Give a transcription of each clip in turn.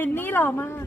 วินนี่หล่อมาก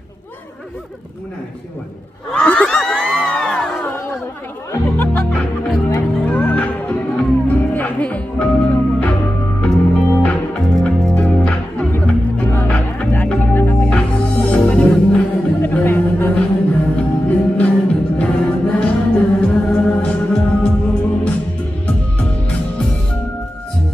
นู่นน่ชื่อวันเพลง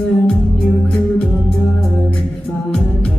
นั้นอยู่คือดวงเดืนฟ้าใส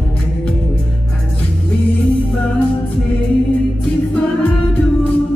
อาจจะมีบางทีที่ฟ้าดู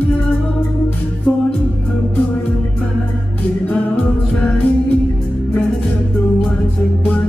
เงาฝนพรำโปรยลงมาถือเอาใจแม้จะรู้ว่าจะกว้า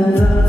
love.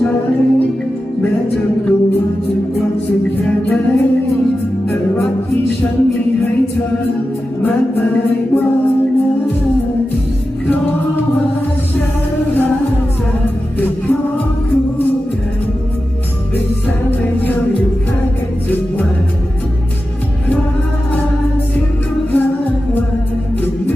ฉัแม้จะกลัวจะกว้างสักแค่ไหนแต่รักที่ฉันมีให้เธอมากมายกว่า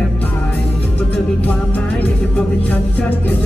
ค่ปลายมันเธอมีความหมายอยากจะบอกให้ฉันชัดเจน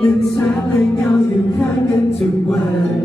หนึ่งสาไและเงาอยู่ข้างกันทุกวัน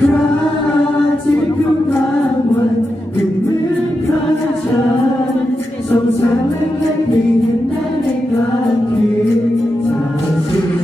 คระอาทิตย์ขึ้นกลางวันอยู่เหมือนพระจันทร์ส่งแสงเล็กๆที่เห็นได้ในกลาง